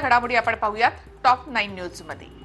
घडामोडी आपण पाहूयात. टॉप नाईन न्यूजमध्ये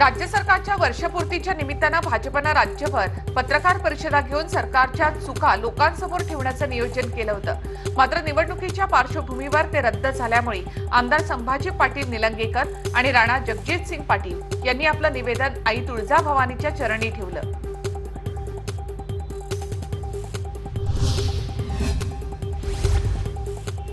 राज्य सरकारच्या वर्षपूर्तीच्या निमित्तानं भाजपनं राज्यभर पत्रकार परिषदा घेऊन सरकारच्या चुका लोकांसमोर ठेवण्याचं नियोजन केलं होतं. मात्र निवडणुकीच्या पार्श्वभूमीवर ते रद्द झाल्यामुळे आमदार संभाजी पाटील निलंगेकर आणि राणा जगजित सिंग पाटील यांनी आपलं निवेदन आई तुळजाभवानीच्या चरणी ठेवलं.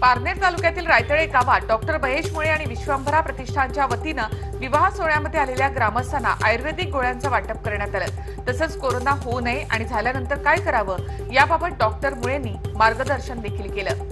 पारनेर तालुक्यातील रायतळे गावात डॉक्टर महेश मुळे आणि विश्वंभरा प्रतिष्ठानच्या वतीनं विवाह सोहळ्यामध्ये आलेल्या ग्रामस्थांना आयुर्वेदिक गोळ्यांचं वाटप करण्यात आलं. तसंच कोरोना होऊ नये आणि झाल्यानंतर काय करावं याबाबत डॉक्टर मुळेंनी मार्गदर्शन देखील केलं.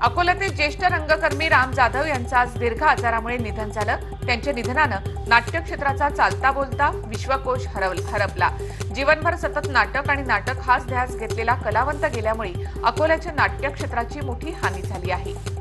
अकोल्यातील ज्येष्ठ रंगकर्मी राम जाधव यांचं आज दीर्घ आजारामुळे निधन झालं. त्यांच्या निधनानं नाट्य क्षेत्राचा चालता बोलता विश्वकोश हरव- हरपला. जीवनभर सतत नाटक आणि नाटक हाच ध्यास घेतलेला कलावंत गेल्यामुळे अकोल्याच्या नाट्य क्षेत्राची मोठी हानी झाली आहे.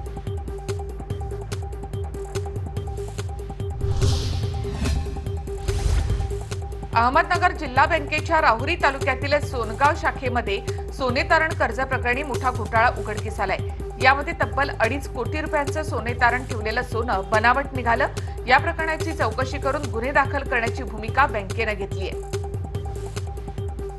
अहमदनगर जिल्हा बँकेच्या राहुरी तालुक्यातील सोनगाव शाखेमध्ये सोने तारण कर्ज प्रकरणी मोठा घोटाळा उघडकीस आलाय. यामध्ये तब्बल अडीच कोटी रुपयांचं सोने तारण ठेवलेलं सोनं बनावट निघालं. या प्रकरणाची चौकशी करून गुन्हे दाखल करण्याची भूमिका बँकेनं घेतली आहे.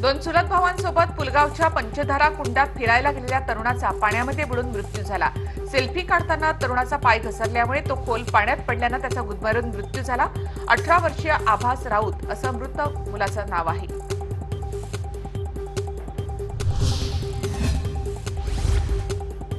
दोन चुलत भावांसोबत पुलगावच्या पंचधारा कुंडात फिरायला गेलेल्या तरुणाचा पाण्यामध्ये बुडून मृत्यू झाला. सेल्फी काढताना तरुणाचा पाय घसरल्यामुळे तो खोल पाण्यात पडल्यानं त्याचा गुदमरून मृत्यू झाला. अठरा वर्षीय आभास राऊत असं मृत मुलाचं नाव आहे.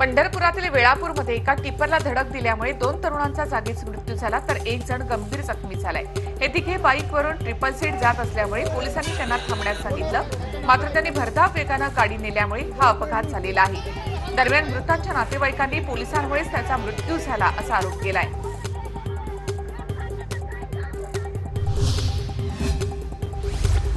पंढरपुरातील वेळापूरमध्ये एका टिपरला धडक दिल्यामुळे दोन तरुणांचा जागीच मृत्यू झाला तर एक जण गंभीर जखमी झालाय. हे तिघे बाईकवरून ट्रिपल सीट जात असल्यामुळे पोलिसांनी त्यांना थांबण्यास सांगितलं. मात्र त्यांनी भरधाव वेगानं गाडी नेल्यामुळे हा अपघात झालेला आहे. दरम्यान मृतांच्या नातेवाईकांनी पोलिसांमुळेच त्याचा मृत्यू झाला असा आरोप केलाय.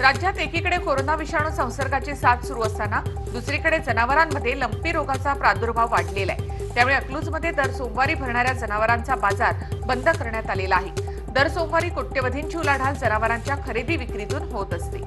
राज्यात एकीकडे कोरोना विषाणू संसर्गाची साथ सुरू असताना दुसरीकडे जनावरांमध्ये लंपी रोगाचा प्रादुर्भाव वाढलेला आहे. त्यामुळे अकलूजमध्ये दर सोमवारी भरणाऱ्या जनावरांचा बाजार बंद करण्यात आलेला आहे. दर सोमवारी कोट्यवधींची उलाढाल जनावरांच्या खरेदी विक्रीतून होत असते.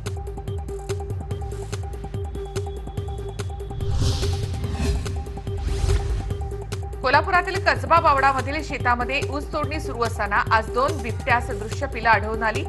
कोल्हापुरातील कसबा बावडामधील शेतामध्ये ऊस तोडणी सुरू असताना आज दोन बिबट्या सदृश्य पिला आढळून आली.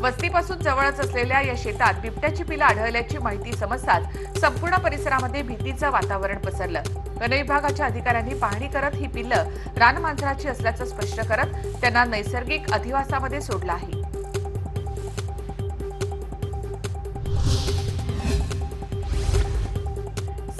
वस्तीपासून जवळच असलेल्या या शेतात बिबट्याची पिलं आढळल्याची माहिती समजताच संपूर्ण परिसरामध्ये भीतीचं वातावरण पसरलं. वनविभागाच्या अधिकाऱ्यांनी पाहणी करत ही पिल्लं रानमांजराची असल्याचं स्पष्ट करत त्यांना नैसर्गिक अधिवासामध्ये सोडलं आहे.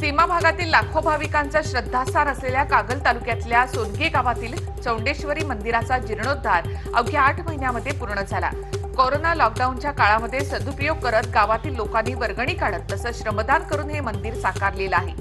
सीमा भागातील लाखो भाविकांचं श्रद्धास्थान असलेल्या कागल तालुक्यातल्या सोनगे गावातील चौंडेश्वरी मंदिराचा जीर्णोद्धार अवघ्या आठ महिन्यामध्ये पूर्ण झाला. कोरोना लॉकडाऊनच्या काळामध्ये सदुपयोग करत गावातील लोकांनी वर्गणी काढत तसंच श्रमदान करून हे मंदिर साकारलेलं आहे.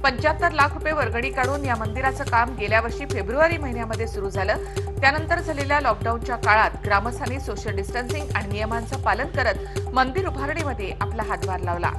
पंच्याहत्तर लाख रुपये वर्गणी काढून या मंदिराचं काम गेल्या वर्षी फेब्रुवारी महिन्यामध्ये सुरू झालं. त्यानंतर झालेल्या लॉकडाऊनच्या काळात ग्रामस्थांनी सोशल डिस्टन्सिंग आणि नियमांचं पालन करत मंदिर उभारणीमध्ये आपला हातभार लावला.